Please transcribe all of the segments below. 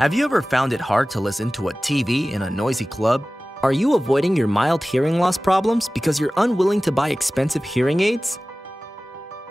Have you ever found it hard to listen to a TV in a noisy club? Are you avoiding your mild hearing loss problems because you're unwilling to buy expensive hearing aids?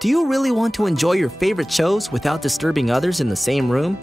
Do you really want to enjoy your favorite shows without disturbing others in the same room?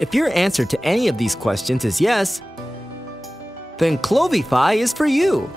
If your answer to any of these questions is yes, then CloviFi is for you.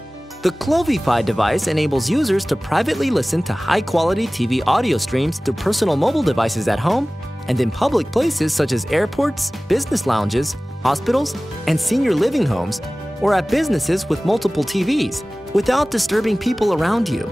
The CloviFi device enables users to privately listen to high-quality TV audio streams through personal mobile devices at home and in public places such as airports, business lounges, hospitals, and senior living homes, or at businesses with multiple TVs, without disturbing people around you.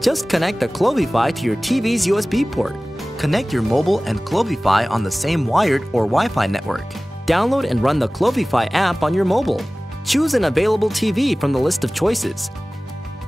Just connect the CloviFi to your TV's USB port. Connect your mobile and CloviFi on the same wired or Wi-Fi network. Download and run the CloviFi app on your mobile. Choose an available TV from the list of choices.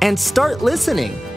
And start listening!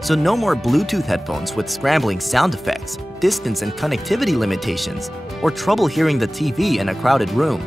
So no more Bluetooth headphones with scrambling sound effects, distance and connectivity limitations, or trouble hearing the TV in a crowded room.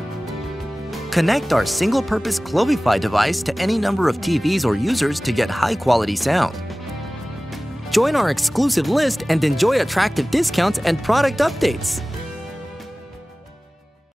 Connect our single-purpose CloviFi device to any number of TVs or users to get high-quality sound. Join our exclusive list and enjoy attractive discounts and product updates.